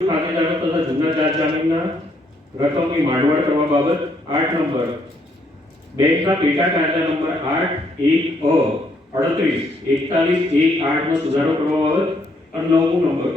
ખાતેદારો તથા જૂના ચાર જામીનના રકમની માંડવાળ કરવા બાબત આઠ નંબર. બેંકના પેટા કાયદા નંબર આઠ એક અ અડત્રીસ, એકતાલીસ એક આઠ સુધારો કરવા બાબત અને નવમું નંબર.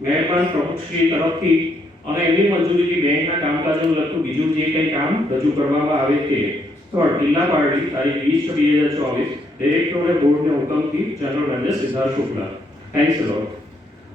મહેરબાન પ્રમુખશ્રી તરફથી અને એની મંજૂરીથી બેંકના કામકાજને લગતું બીજું જે કંઈ કામ રજૂ કરવામાં આવે તે સ્થળ કિલ્લા પાર્ટી તારીખ વીસ બે હજાર ચોવીસ ડિરેક્ટોરે બોર્ડને હુકમથી general manager Siddharth Shukla. Thanks lot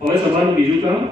હવે સભાનું બીજું કામ.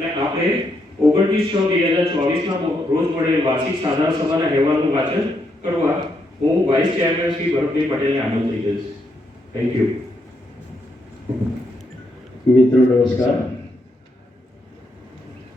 એટલે આપણે ઓગણત્રીસ છ બે હજાર ચોવીસના રોજ મળેલ વાર્ષિક સાધારણ સભાના અહેવાલનું વાંચન કરવા હું વાઇસ ચેરમેન શ્રી ભરતભાઈ પટેલને આમંત્રિત કરીશ થેન્ક યુ મિત્રો, નમસ્કાર.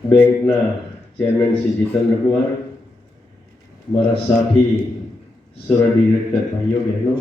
બેંકના ચેરમેન શ્રી જીતેન્દ્ર કુમાર, મારા સાથી સર ડિરેક્ટર ભાઈઓ બહેનો,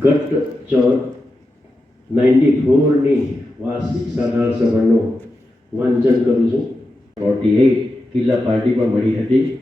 ગત ચો નાઇન્ટી ફોરની વાર્ષિક સાધારણ સભાનું વાંચન કરું છું. ફોર્ટી એઇટ કિલ્લા પાર્ટી પણ મળી હતી.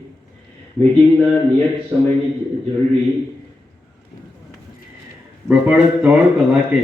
મિટિંગના નિયત સમયની જરૂરી બપોરે ત્રણ કલાકે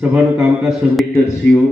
સભાનું કામકાજ ડિરેક્ટરશ્રીઓ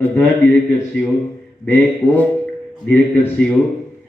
અઢાર ડિરેક્ટરશ્રીઓ બે કો ડિરેક્ટરશ્રીઓ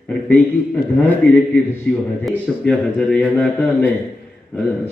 અને પૈકી અઢાર ડિરેક્ટરશ્રીઓ હાજર. સભ્ય હાજર રહ્યા હતા અને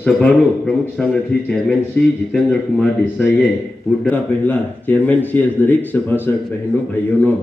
સભાનું પ્રમુખ સ્થાનેથી ચેરમેન શ્રી જીતેન્દ્ર કુમાર દેસાઈએ ઉડતા પહેલા ચેરમેનશ્રીએ દરેક સભાસદ બહેનો, ભાઈઓનો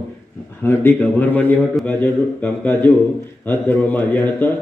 હાર્દિક આભાર માન્યો હતો. કામકાજો હાથ ધરવામાં આવ્યા હતા.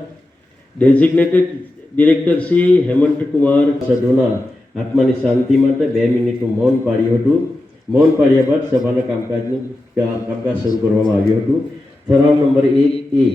ડેઝિગ્નેટેડ ડિરેક્ટર શ્રી હેમંત કુમાર સઢોના આત્માની શાંતિ માટે બે મિનિટનું મૌન પાડ્યું હતું. મૌન પાડ્યા બાદ સભાના કામકાજનું, કામકાજ શરૂ કરવામાં આવ્યું હતું. ઠરાવ નંબર એક એ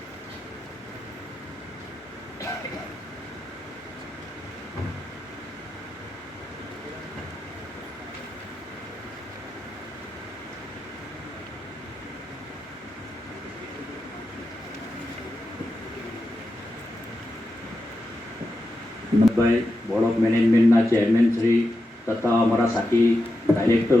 હિંમતભાઈ બોર્ડ ઓફ મેનેજમેન્ટના ચેરમેન શ્રી તથા અમારા સાથી ડાયરેક્ટર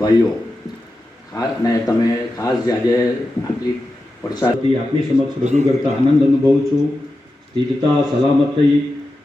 ભાઈઓ. ખાસ અને તમે ખાસ આજે આટલી વરસાદથી આપની સમક્ષ રજૂ કરતા આનંદ અનુભવું છું. સ્થિરતા સલામતી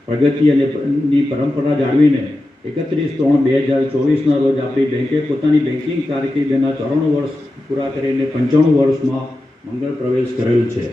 પ્રગતિ અને ની પરંપરા જાળવીને એકત્રીસ ત્રણ બે હજાર ચોવીસના રોજ આપણી બેંકે પોતાની બેન્કિંગ કારકિર્દીના ચોરાણું વર્ષ પૂરા કરીને પંચાણું વર્ષમાં મંગળ પ્રવેશ કરેલ છે.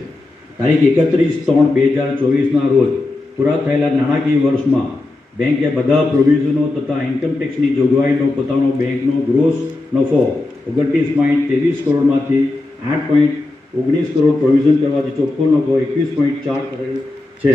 તારીખ એકત્રીસ ત્રણ બે હજાર ચોવીસના રોજ પૂરા થયેલા નાણાકીય વર્ષમાં બેંકે બધા પ્રોવિઝનો તથા ઇન્કમટેક્સની જોગવાઈનો પોતાનો બેંકનો ગ્રોસ નફો ઓગણત્રીસ પોઈન્ટ ત્રેવીસ કરોડમાંથી આઠ પોઈન્ટ ઓગણીસ કરોડ પ્રોવિઝન કરવાથી ચોખ્ખો નફો એકવીસ પોઈન્ટ ચાર કરોડ છે.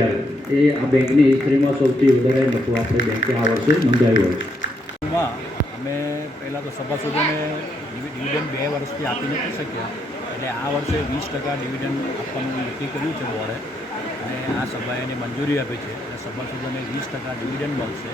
એ આ બેંકની હિસ્ટ્રીમાં સૌથી વધારે નફો આપણે બેંકે આ વર્ષે નોંધાયો હોય અમે પહેલાં તો સભાસદોને ડિવિ- ડિવિડન્ડ બે વર્ષથી આપી નથી શક્યા. એટલે આ વર્ષે વીસ ટકા ડિવિડન્ડ આપવાનું નક્કી કર્યું છે બોર્ડે. અને આ સભાએ એને મંજૂરી આપી છે. અને સભાસદોને વીસ ટકા ડિવિડન્ડ મળશે.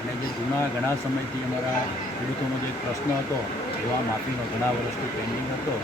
અને જે જૂના ઘણા સમયથી અમારા ખેડૂતોનો જે પ્રશ્ન હતો એવા માફીનો ઘણા વર્ષથી પેન્ડિંગ હતો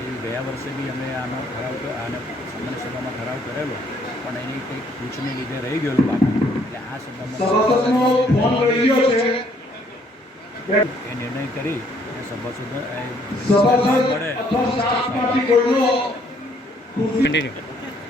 એ ગયા વર્ષે બી અમે આનો ઠરાવ આને સામાન્ય સભામાં ઠરાવ કરેલો. પણ એની કંઈક પૂછને લીધે રહી ગયેલું બાકી. એટલે આ સભામાં એ નિર્ણય કરી અને સભાસદો એ મળે.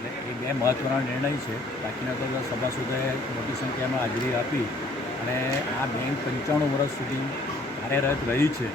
એટલે એ બે મહત્ત્વના નિર્ણય છે. બાકીના તો સભાસદોએ મોટી સંખ્યામાં હાજરી આપી અને આ બેંક પંચાણું વર્ષ સુધી કાર્યરત રહી છે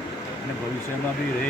અને ભવિષ્યમાં બી રહે,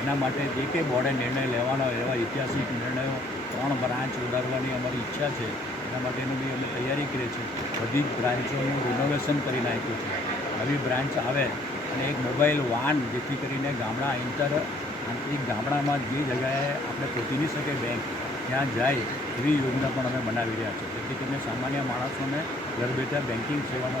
એના માટે જે કે બોર્ડે નિર્ણય લેવાનો એવા ઐતિહાસિક નિર્ણયો ત્રણ બ્રાન્ચ ઉડાડવાની અમારી ઈચ્છા છે. એના માટેની બી અમે તૈયારી કરીએ છીએ. બધી જ બ્રાન્ચોનું રિનોવેશન કરી નાખ્યું છે. આવી બ્રાન્ચ આવે અને એક મોબાઈલ વાન જેથી કરીને ગામડા ઇન્ટર આંતરિક ગામડામાં જે જગ્યાએ આપણે પહોંચી નહીં શકે બેંક ત્યાં જાય એવી યોજના પણ અમે બનાવી રહ્યા છીએ. જેથી કરીને સામાન્ય માણસોને ઘર બેઠા બેન્કિંગ સેવાનો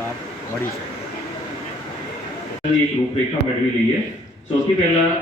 લાભ મળી શકે. એક રૂપરેખા મેળવી લઈએ. સૌથી પહેલા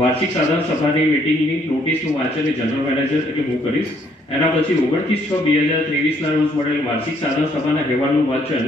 વાર્ષિક સાધારણ સભાની મિટિંગની નોટિસનું વાંચન જનરલ મેનેજર એટલે હું કરીશ. એના પછી ઓગણત્રીસ છ બે હજાર ત્રેવીસના રોજ મળેલ વાર્ષિક સાધારણ સભાના અહેવાલનું વાંચન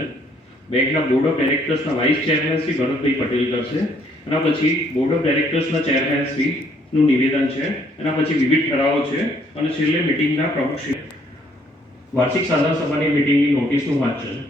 બેંકના બોર્ડ ઓફ ડાયરેક્ટર્સના વાઇસ ચેરમેન શ્રી ભરતભાઈ પટેલ કરશે. એના પછી બોર્ડ ઓફ ડાયરેક્ટર્સના ચેરમેન શ્રી નું નિવેદન છે. એના પછી વિવિધ ઠરાવો છે અને છેલ્લે મિટિંગના પ્રમુખ શ્રી વાર્ષિક સાધારણ સભાની મિટિંગની નોટિસનું વાંચન.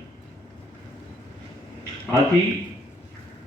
આથી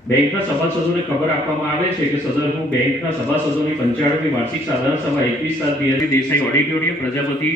બેંકના સભાસદોને ખબર આપવામાં આવે છે કે સદરનું બેંકના સભાસદોની પંચાણમી વાર્ષિક સાધારણ સભા એકવીસ સાત બે દેસાઈ ઓડિટોરિયમ પ્રજાપતિ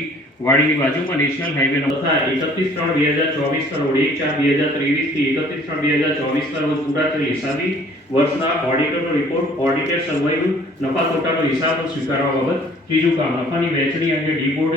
વાડીની બાજુમાં નેશનલ હાઈવે તથા એકત્રીસ ત્રણ બે હજાર ચોવીસ રોજ એક ચાર બે હજાર ત્રેવીસથી એકત્રીસ ત્રણ બે હજાર ચોવીસ રોજ પૂરા થયેલ હિસાબી વર્ષના ઓડિટરનો રિપોર્ટ ઓડિટર સર્વાઈવ નફા ખોટાનો હિસાબ સ્વીકારવા બાબત ત્રીજું કામ. નફાની વહેંચણી અંગે ડી બોર્ડ